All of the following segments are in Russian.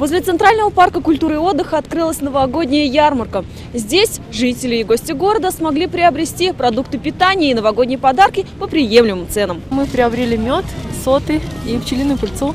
Возле Центрального парка культуры и отдыха открылась новогодняя ярмарка. Здесь жители и гости города смогли приобрести продукты питания и новогодние подарки по приемлемым ценам. Мы приобрели мед, соты и пчелиную пыльцу.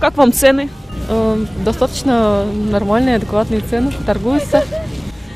Как вам цены? Э, Достаточно нормальные, адекватные цены, торгуются.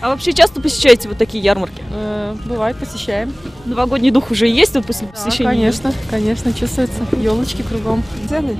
А вообще часто посещаете вот такие ярмарки? Э, Бывает, посещаем. Новогодний дух уже есть вот после Да, посещения? конечно, конечно, чувствуется. Елочки кругом. Цены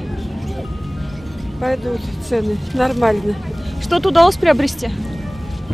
пойдут, цены нормально. Что-то удалось приобрести?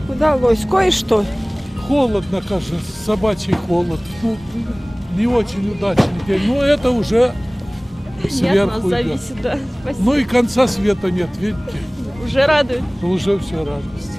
Удалось кое-что. Холодно, кажется, собачий холод. Ну, не очень удачный день. Но это уже Нет, нас сверху зависит, да. Спасибо. Ну и конца света нет, видите? Уже радует. Уже все радость.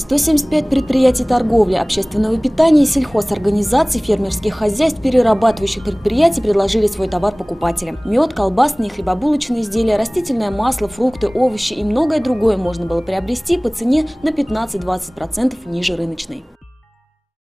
175 предприятий торговли, общественного питания, сельхозорганизаций, фермерских хозяйств, перерабатывающих предприятий предложили свой товар покупателям. Мед, колбасные и хлебобулочные изделия, растительное масло, фрукты, овощи и многое другое можно было приобрести по цене на 15-20% ниже рыночной.